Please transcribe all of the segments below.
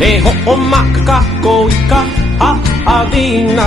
o makaka ko ika a avina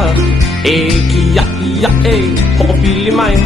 e kia ia e hopili mai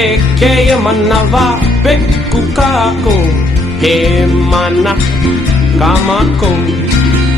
e ke manava pe kukako e mana kamako.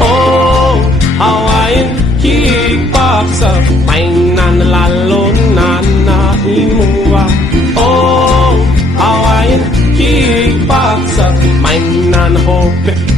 Oh Hawaiian kickboxer mainan lalo nana imua. Oh Hawaiian kickboxer mainan hope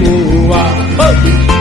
oh.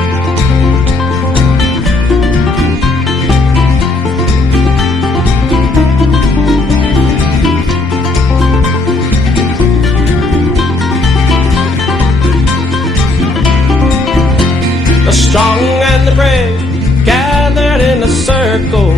The strong and the brave gathered in a circle,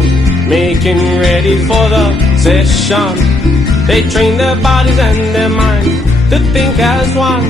making ready for the session. They train their bodies and their minds to think as one.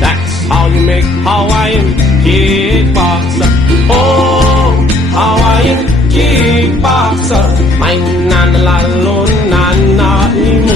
That's how you make Hawaiian kickboxer. Oh, Hawaiian kickboxer. My nana la lo nana imua. Oh,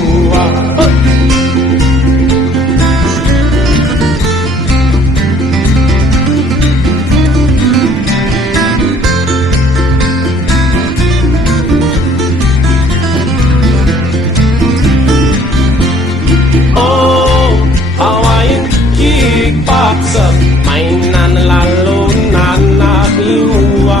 kickboxer, my nana lalo nana imua.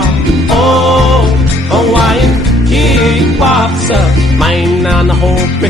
Oh, Hawaiian kickboxer, my nana hope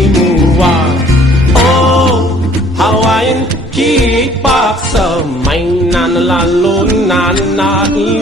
imua. Oh, Hawaiian kickboxer, nana lalo nana imua. Oh, Hawaiian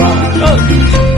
啊。